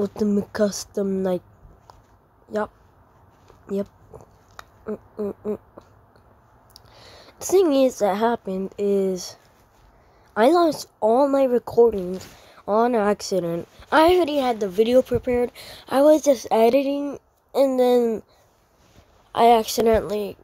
Ultimate custom night. Yup. Yep. Mm -mm -mm. The thing is that happened is I lost all my recordings on accident. I already had the video prepared. I was just editing and then I accidentally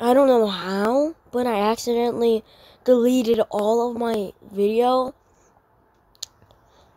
I don't know how, but I accidentally deleted all of my video.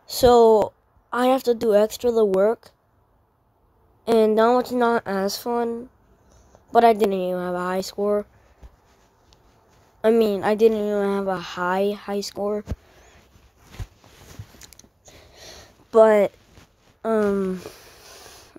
So I have to do extra the work. And now it's not as fun. But I didn't even have a high score. I mean, I didn't even have a high, high score. But, um,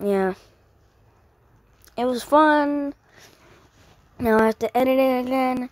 yeah. It was fun. Now I have to edit it again.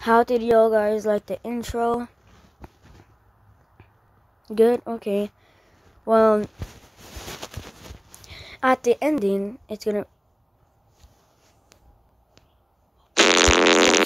How did y'all guys like the intro? Good? Okay. Well, at the ending, it's gonna...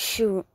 Shoot.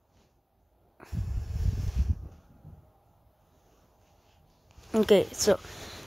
Okay, so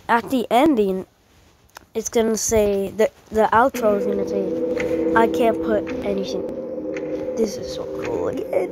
at the ending, it's gonna say the the outro is gonna say, "I can't put anything." This is so cool again.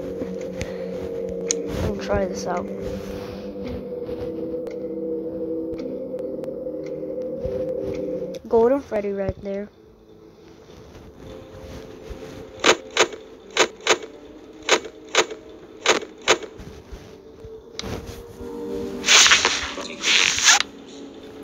Me try this out. Golden Freddy right there.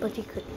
But he couldn't.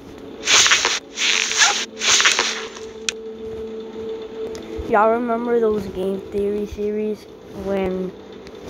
Y'all remember those game theory series when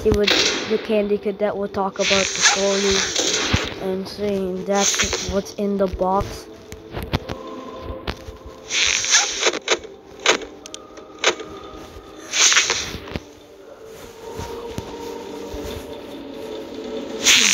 he would the candy cadet would talk about the story and saying that's what's in the box?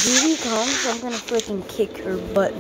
Diddy comes, I'm gonna freaking kick her butt.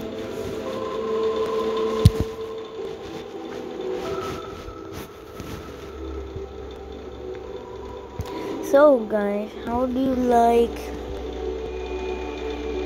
So guys, how do you like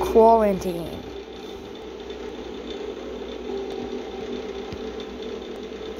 quarantine?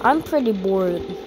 I'm pretty bored.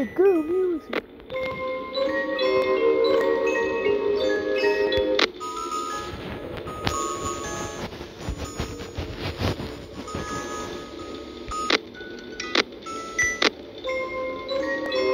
Good music.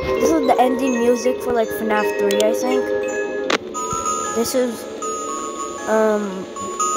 This is the ending music for like FNAF 3, I think. This is um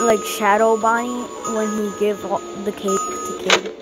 like Shadow Bonnie when he give the cake to Kid.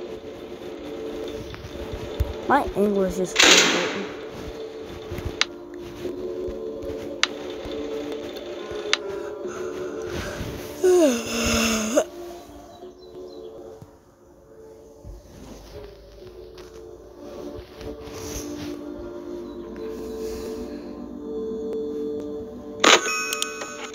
My English is horrible.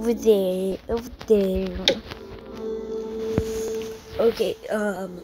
Over there, over there. Okay, um.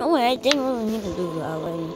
Oh wait, I didn't really need to do that already.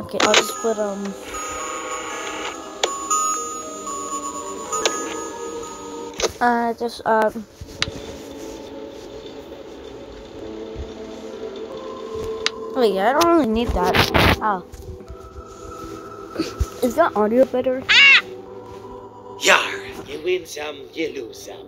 Okay, I'll just put, um. Uh, just, um. Oh, Wait, I don't really need that. Oh. Is that audio better? Yar, you win some, you lose some.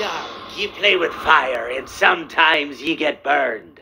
Yar, you play with fire and sometimes you get burned.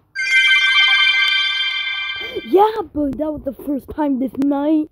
Yeah, but that was the first time this night.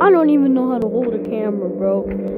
I don't even know how to hold a camera, bro.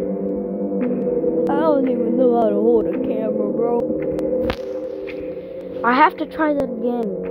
I don't even know how to hold a camera, bro. I have to try that again.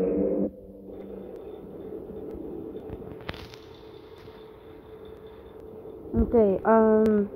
Okay, um,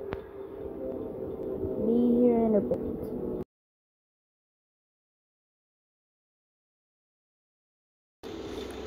be here in a bit.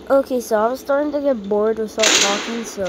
Okay, so I'm starting to get bored without talking, so...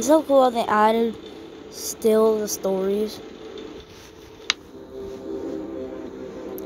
It's so cool how they added still the stories.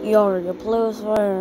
Yo, you play with fire.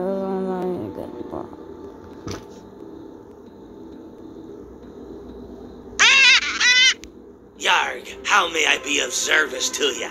Yarg, how may I be of service to ya?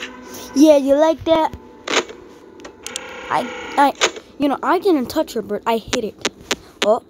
Yeah, you like that? I, I, you know, I didn't touch her, but I hit it. Oh.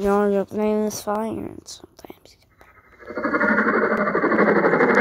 You know, you're playing this fire and sometimes.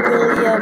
William.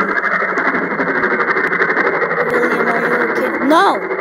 William, are you okay? No!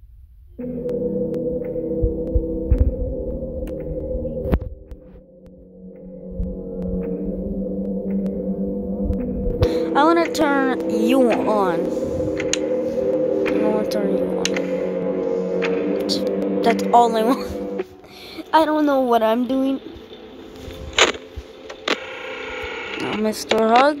Where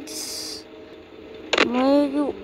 you?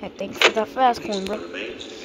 Hey, thanks for the bro. remains together.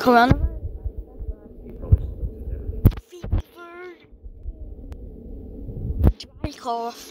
Everything. Fever. Dry cough.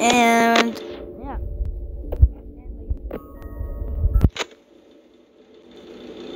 And yeah.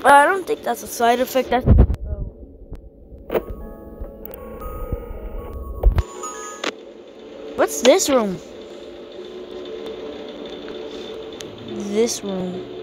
I don't think that's a side effect. That's What's this room? This room.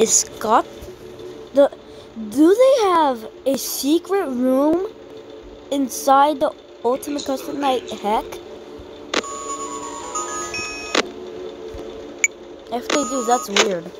Is Scott the do they have a secret room inside the Ultimate Custom Night Heck? If they do, that's weird.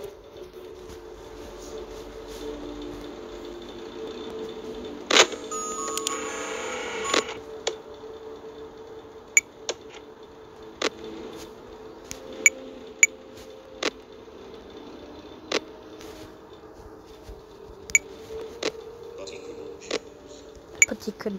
But he could not choose. But he could.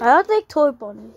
I don't like toy bunnies.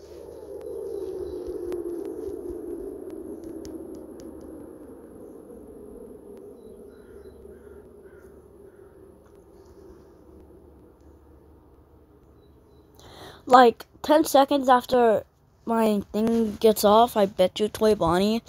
Like 10 seconds after my thing gets off, I bet you Toy Bonnie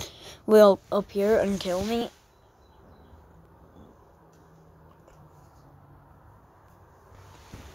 will appear and kill me.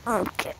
Okay.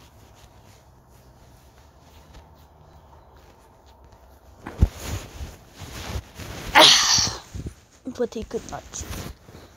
but he could not.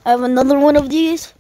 I have another one of these.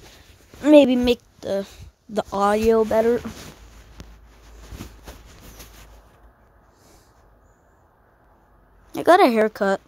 Maybe make the the audio better. I got a haircut.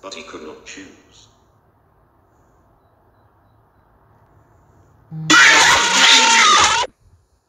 But he could not choose.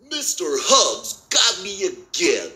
Mr. Hubbs got me again.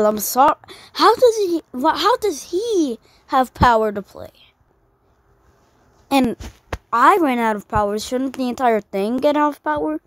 Well, I'm sorry. How does he? How does he have power to play? And I ran out of power. Shouldn't the entire thing get out of power?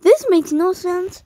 This makes no sense.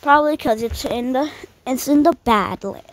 Probably because it's in the it's in the Badland.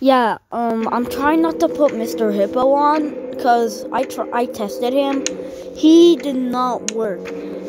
Yeah, um, I'm trying not to put Mr. Hippo on because I tr- I tested him. He did not work.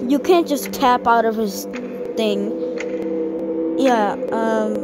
You can't just tap out of his thing. Yeah, um,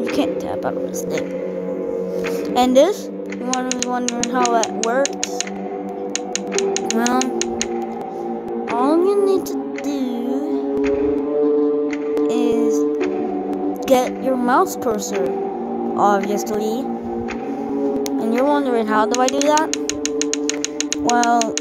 you can't tap out of his thing. And this, you want to wondering how that works? Well, all you need to do is get your mouse cursor, obviously. And you're wondering, how do I do that? Well,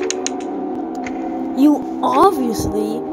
you obviously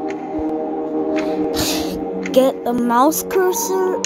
get the mouse cursor.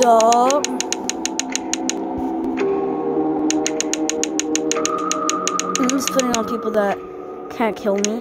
Duh. I'm just putting on people that can't kill me.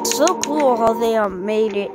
It's so cool how they um, made it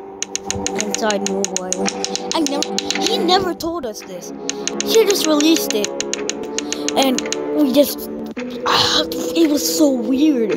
inside mobile. I never, he never told us this. He just released it, and we just, it was so weird.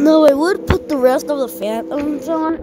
No, I would put the rest of the phantoms on.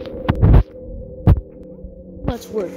Let's work.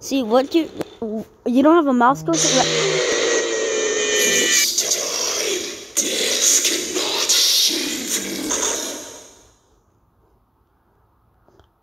See what you you don't have a mouse save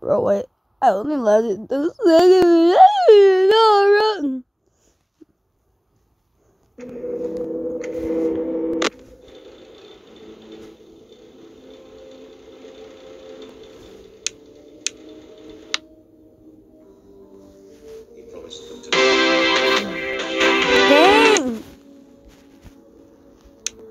Bro, wait. I only lasted two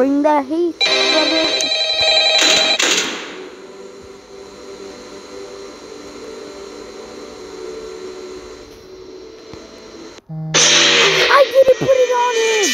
Bring that heat, brother. I didn't put it on him.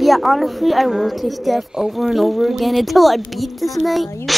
Yeah, honestly, I will taste death over and over again until I beat this night.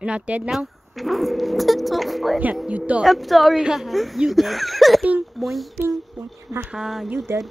You're not dead now? That's so funny. Yeah, you thought. I'm sorry. you dead. Bing boing, bing boing. Haha, you dead.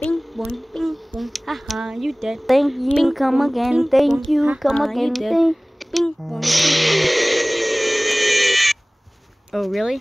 Bing boing, bing boing. Haha, you dead. Thank you. Bing, Come bong, again. bing, Thank bong. you. Come Haha, you again. did. Thank Bing boing. Oh, really?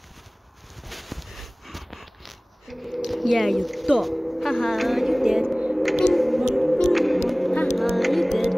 Yeah, you thought. Haha, you dead. Bing boing, bing boing. Haha, you dead.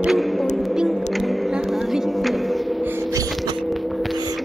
Bing boing, bing boing. Haha, you dead.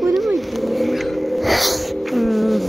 what am I doing? Mm.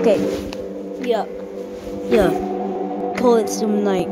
Okay. It some night.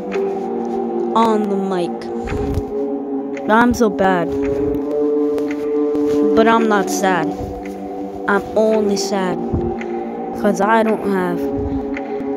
On the mic. I'm so bad. But I'm not sad. I'm only sad. Because I don't have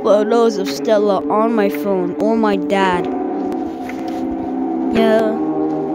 photos of Stella on my phone or my dad. Yeah.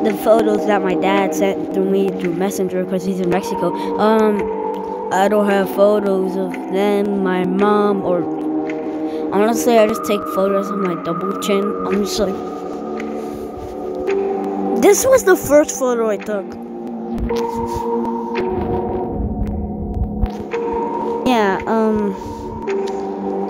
The photos that my dad sent through me through Messenger because he's in Mexico. Um, I don't have photos of them, my mom, or honestly, I just take photos of my double chin. I'm just like, this was the first photo I took. Yeah, um,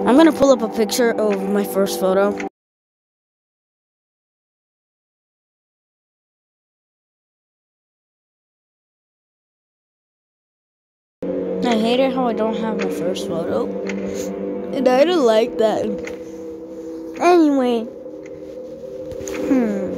I'm gonna pull up a picture of my first photo. I hate it how I don't have my first photo. And I don't like that. Anyway. Hmm.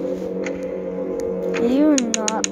You're not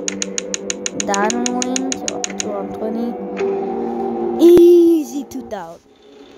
that annoying to, to I'm 20. Easy to doubt.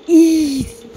Easy.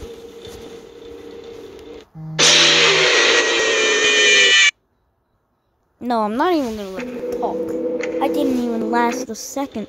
No, I'm not even gonna let you talk. I didn't even last a second.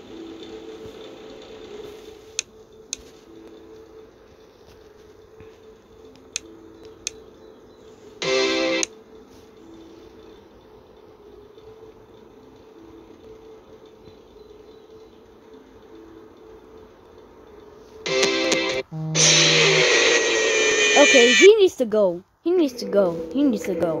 Okay, he needs to go. He needs to go. He needs to go.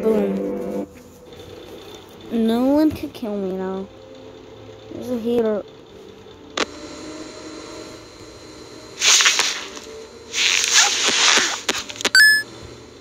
Boom. No one can kill me now. There's a heater.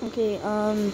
Okay, um.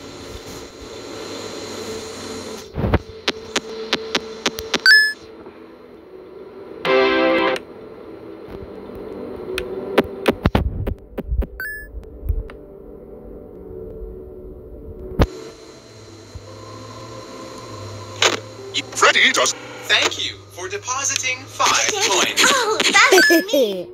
Freddy does. Thank you for depositing five coins. Oh, that's me.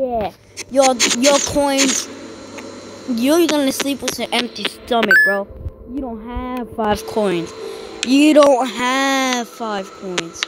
yeah. Your your coins. You're gonna sleep with an empty stomach, bro. You don't have five coins. You don't have five coins.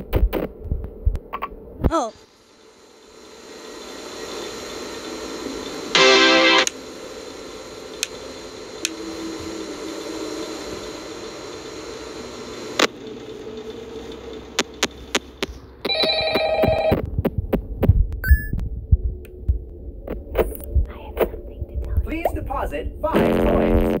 Please deposit five coins.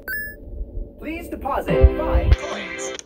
Please deposit five coins.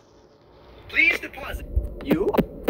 Please deposit. You,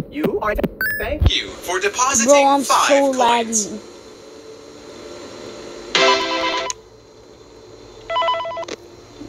you are. Thank you. You for depositing Bro, I'm five so coins. laggy.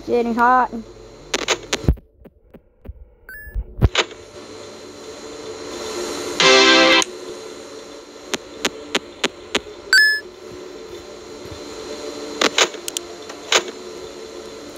Getting hot.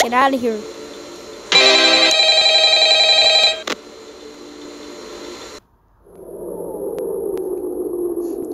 Get out of here.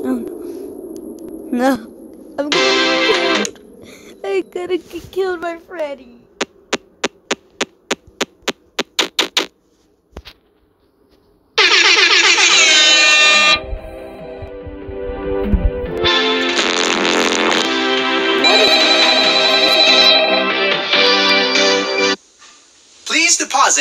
Oh no. No. I'm gonna get killed. I'm gonna get killed by Freddy.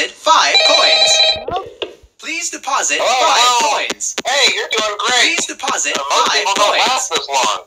Deposit five coins. Please deposit Oh, five oh. coins. Hey, you're doing great. Please deposit Uh, most five people don't coins. last this long.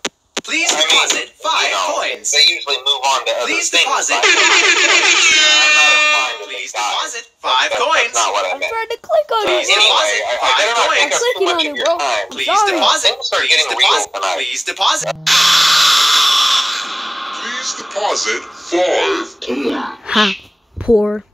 Please I mean, deposit five you know, coins. They usually move on to other Please things. deposit but- five coins. I'm not implying to Please be bad. deposit five That's- coins. That's not what I I'm meant. trying to click on it. Please anyway, deposit I, I five better not coins. take up too clicking much on of it, your bro. time. Please Sorry. deposit. Things are Please getting real deposit. tonight. Please deposit. Please deposit five. Ha. Poor.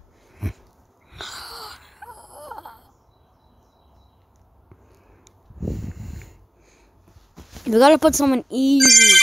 You gotta put someone easy.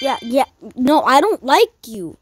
Yeah, yeah. No, I don't like you.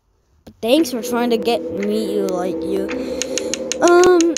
But thanks for trying to get me to like you. Um,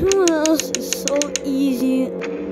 who else is so easy?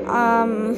Um.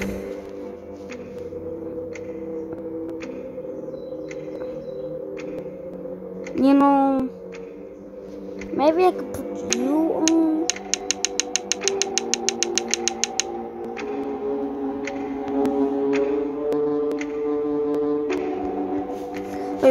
You know, maybe I could put you on.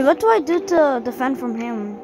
Wait, what do I do to defend from him?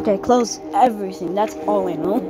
Okay, close everything. That's all I know.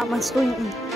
Hey, get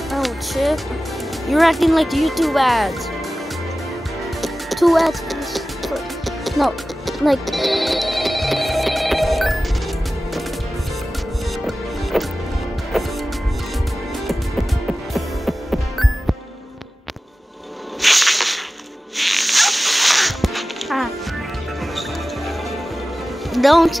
Don't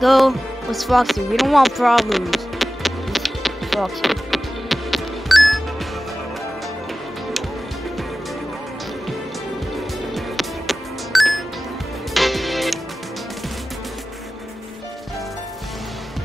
go with Foxy. We don't want problems. Foxy.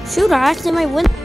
Shoot, I actually might win.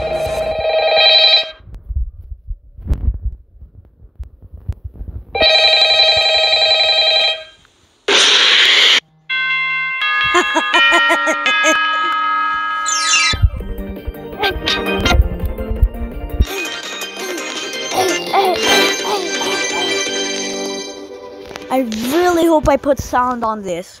I really hope I put sound on this.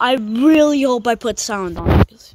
I really hope I put sound on this.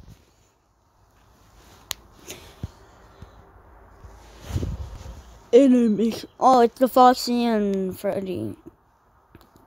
Enemies. Oh, it's the Foxy and Freddy.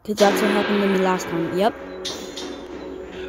Because that's what happened to me last time. Yep.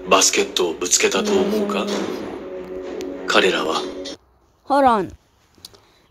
バスケットをぶつけたと思うか彼らは Hold on.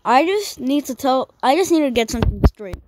I just need to tell. I just need to get something straight.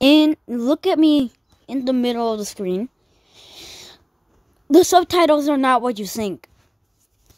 And look at me in the middle of the screen. The subtitles are not what you think.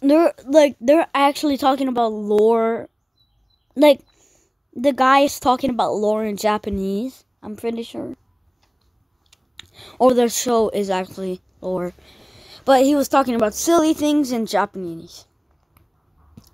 They're like they're actually talking about lore. Like the guy is talking about lore in Japanese. I'm pretty sure. Or the show is actually lore. But he was talking about silly things in Japanese.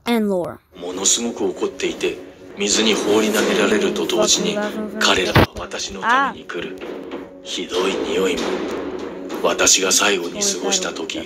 And lore. ものすごく怒っていて 水に放り投げられると同時に彼らは私のために来る。ひどい匂いも。私が最後に過ごした時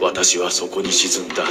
私はそこに沈んだ。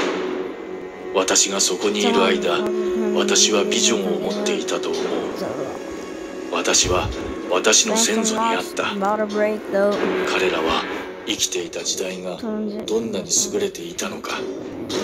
私がそこにいる間私はビジョンを持っていたと思う。私は私の先祖にあった.彼らは生きていた時代がどんなに優れていたのか。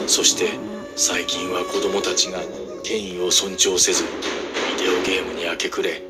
そして最近は子供たちが権威を尊重せずビデオゲームに明け暮れ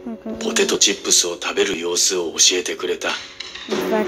ポテトチップスを食べる様子を教えてくれた。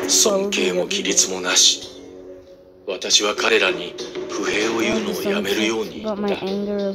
尊敬も規律もなし。私は彼らに不平を言うのをやめるように言った。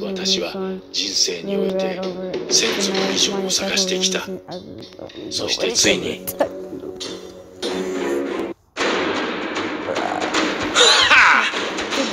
私は人生において先祖のビジョンを探してきた。そしてついに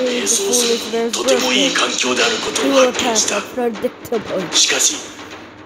瞑想するとてもいい環境であることを発見した。しかし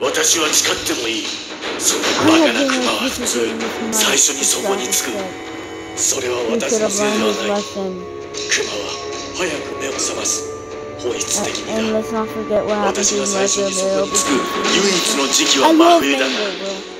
私は誓ってもいい。そのバカなクマは普通。最初にそこにつく。それは私のせいではない.クマは早く目を覚ます。本質的にだ。私が最初にそこにつく.唯一の時期は真冬だ。Bro.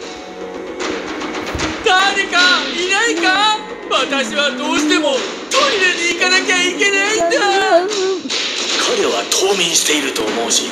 誰かいないか私はどうしてもトイレに行かなきゃいけないんだ。彼は冬眠していると思うし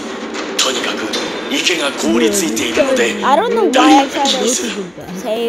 とにかく池が凍りついているのでダイ気にす。る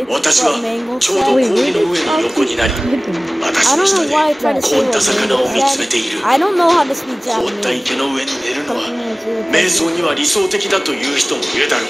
私はちょうど氷の上の横になり私の下で凍った魚を見つめている。凍った池の上に寝るのは瞑想には理想的だという人もいるだろう。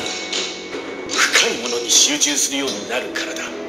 深いものに集中するようになるからだ。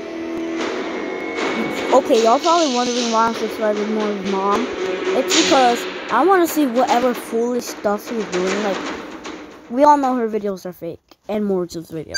Okay, y'all probably wondering why I'm subscribed with more of mom. It's because I want to see whatever foolish stuff she's doing. Like, we all know her videos are fake, and Morge's videos.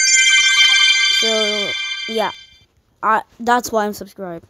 So, yeah, I that's why I'm subscribed.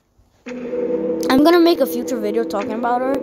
I'm gonna make a future video talking about her,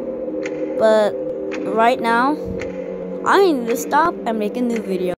but right now, I need to stop and make a new video.